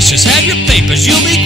Just Have your papers, you'll be